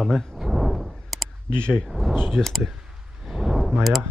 wracamy. Dzisiaj 30 maja.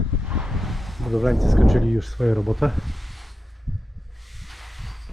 Budowlańcy skończyli już swoją robotę.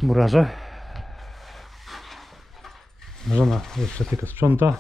Murarze. Żona jeszcze tylko sprząta.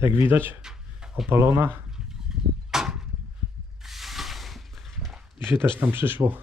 Jak widać, opalona. Dzisiaj też tam przyszło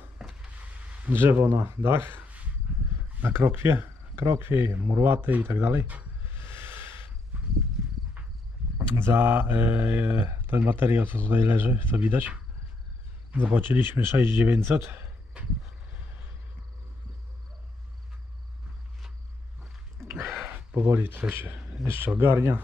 drzewo na dach, na krokwie, krokwie, murłaty i tak dalej. Za e, ten materiał, co tutaj leży, co widać, zapłaciliśmy 6900. Powoli tutaj się jeszcze ogarnia.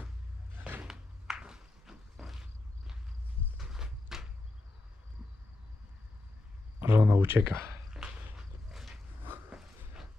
Żona ucieka.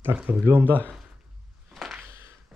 Tak to wygląda.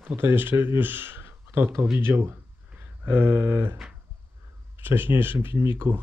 Tutaj jeszcze już kto to widział wcześniejszym filmiku,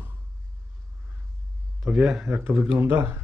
to wie jak to wygląda.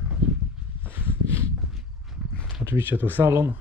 Oczywiście tu salon.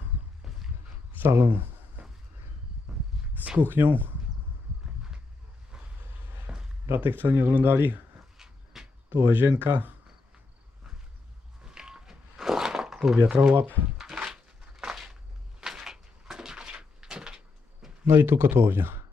Salon z kuchnią. Dla tych co nie oglądali, tu łazienka. Tu wiatrołap. No i tu kotłownia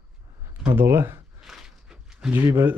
na dole. Drzwi, be, e,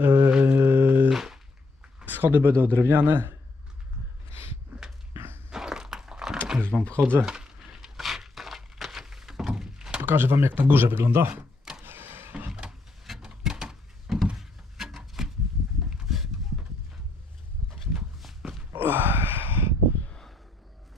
schody będą drewniane. Już wam wchodzę. Pokażę wam jak na górze wygląda.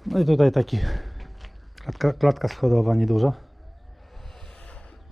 No i tutaj taki klatka, klatka schodowa nieduża.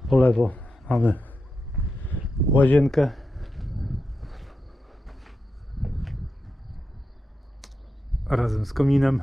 Po lewo mamy łazienkę. Razem z kominem.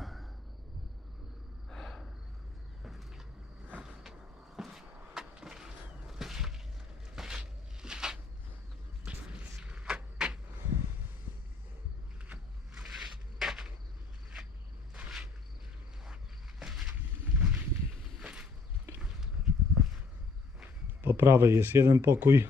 Po prawej jest jeden pokój.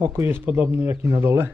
Pokój jest podobny jak i na dole.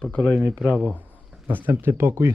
Po kolejnej prawo. Następny pokój.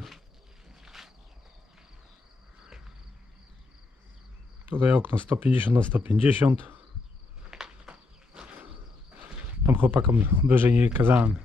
Tutaj okno 150 na 150. Tam chłopakom wyżej nie kazałem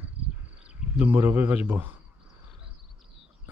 domurowywać, bo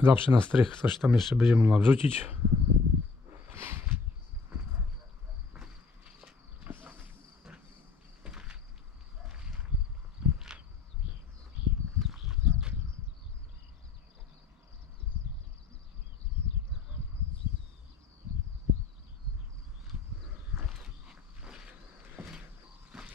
zawsze na strych coś tam jeszcze będziemy można wrzucić.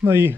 No i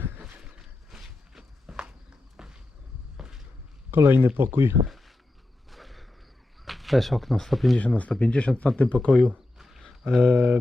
kolejny pokój. Też okno 150 na 150. W tamtym pokoju e,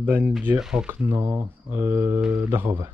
będzie okno e, dachowe.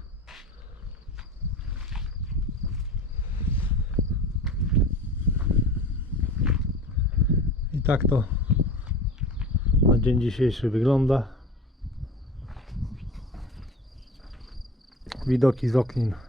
I tak to na dzień dzisiejszy wygląda. widoki z oknin.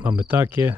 Mamy takie.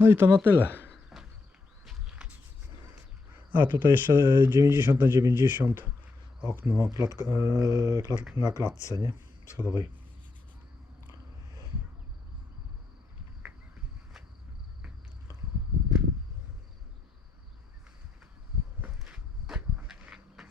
No i to na tyle. A tutaj jeszcze e, 90 na 90 okno klatka, e, klat, na klatce, nie? Schodowej.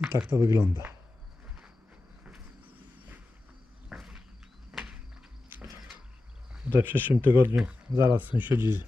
I tak to wygląda. Tutaj w przyszłym tygodniu zaraz sąsiedzi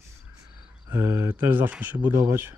e, też zaczną się budować.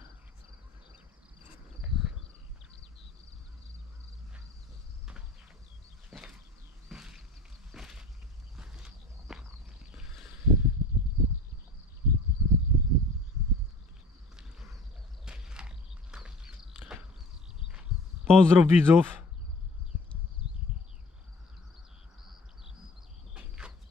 Pozdrów widzów.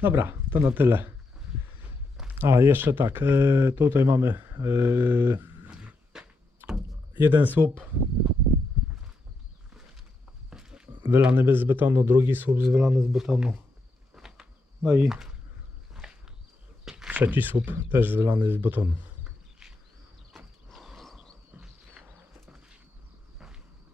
Dobra, to na tyle. A, jeszcze tak, e, tutaj mamy e, jeden słup wylany bez betonu, drugi słup wylany z betonu. No i trzeci słup też wylany z betonu.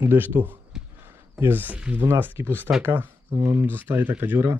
Gdyż tu jest dwunastki pustaka, zostaje taka dziura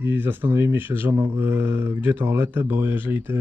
i zastanowimy się z żoną, e, gdzie toaletę, bo jeżeli te,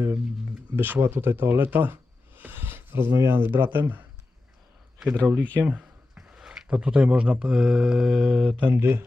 by szła tutaj toaleta, rozmawiałem z bratem, hydraulikiem, to tutaj można e, tędy,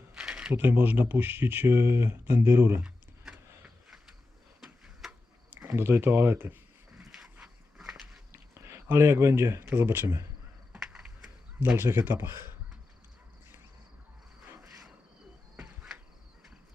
tutaj można puścić e, tędy rurę do tej toalety. Ale jak będzie, to zobaczymy dalszych etapach.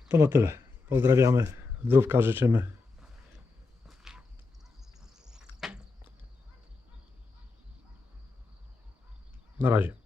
To na tyle. Pozdrawiamy, zdrówka życzymy. Na razie.